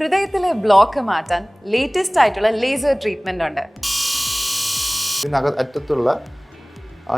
ഹൃദയത്തിലെ ബ്ലോക്ക് മാറ്റാൻ ലേറ്റസ്റ്റ് ആയിട്ടുള്ള ലേസർ ട്രീറ്റ്മെന്റ് ഉണ്ട്. ഇതിനക അറ്റത്തുള്ള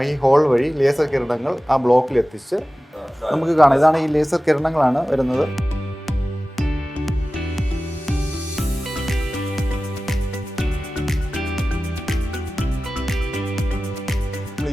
ഈ ഹോൾ വഴി ലേസർ കിരണങ്ങൾ ആ ബ്ലോക്കിൽ എത്തിച്ച് നമുക്ക് കാണാം. ഇതാണ് ഈ ലേസർ കിരണങ്ങളാണ് വരുന്നത്.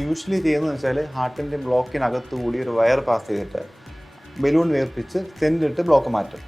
യൂഷ്വലി ചെയ്യുന്നത് വെച്ചാൽ ഹാർട്ടിന്റെ ബ്ലോക്കിനകത്ത് കൂടി ഒരു വയർ പാസ് ചെയ്തിട്ട് ബലൂൺ വേർപ്പിച്ച് സെന്റിട്ട് ബ്ലോക്ക് മാറ്റും.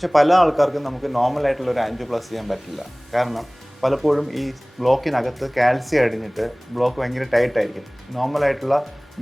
പക്ഷെ പല ആൾക്കാർക്കും നമുക്ക് നോർമൽ ആയിട്ടുള്ള ഒരു ആൻജിയോ പ്ലസ് ചെയ്യാൻ പറ്റില്ല. കാരണം പലപ്പോഴും ഈ ബ്ലോക്കിനകത്ത് കാൽസ്യം അടിഞ്ഞിട്ട് ബ്ലോക്ക് ഭയങ്കര ടൈറ്റ് ആയിരിക്കും.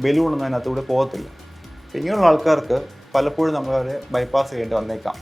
ബലൂൺ ഒന്നും അതിനകത്തൂടെ പോകത്തില്ല. ഇങ്ങനെയുള്ള ആൾക്കാർക്ക് പലപ്പോഴും നമ്മൾ അവരെ ബൈപ്പാസ് ചെയ്യേണ്ടി വന്നേക്കാം.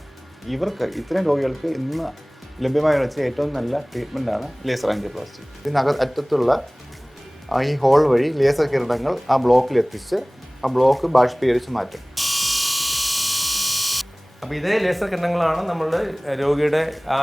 ഇവർക്ക് ഇത്രയും രോഗികൾക്ക് ഇന്ന് ലഭ്യമായി വെച്ച ഏറ്റവും നല്ല ട്രീറ്റ്മെന്റാണ് ലേസർ ആൻജിയോപ്ലാസ്റ്റി ഇതിനക അറ്റത്തുള്ള ഈ ഹോൾ വഴി ലേസർ കിരണങ്ങൾ ആ ബ്ലോക്കിൽ എത്തിച്ച് ആ ബ്ലോക്ക് ബാഷ്പീകരിച്ച് മാറ്റും. അപ്പോൾ ഇതേ ലേസർ കിരണങ്ങളാണ് നമ്മൾ രോഗിയുടെ ആ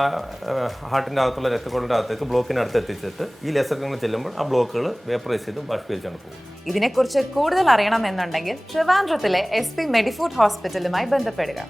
ഹാർട്ടിന്റെ അകത്തുള്ള രക്തക്കുഴലിന്റെ അകത്തേക്ക് ബ്ലോക്കിനടുത്ത് എത്തിച്ചിട്ട് ഈ ലേസർ കിരണങ്ങൾ ചെല്ലുമ്പോൾ ആ ബ്ലോക്കുകൾ വേപ്പറൈസ് ചെയ്ത് ബാഷ്പീകരിച്ചാണ് പോകും ഇതിനെക്കുറിച്ച് കൂടുതൽ അറിയണമെന്നുണ്ടെങ്കിൽ ട്രിവാൻഡ്രത്തിലെ എസ് പി മെഡിഫോർട്ട് ഹോസ്പിറ്റലുമായി ബന്ധപ്പെടുക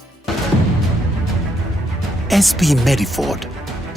S P Medifort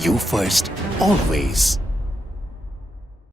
you first always.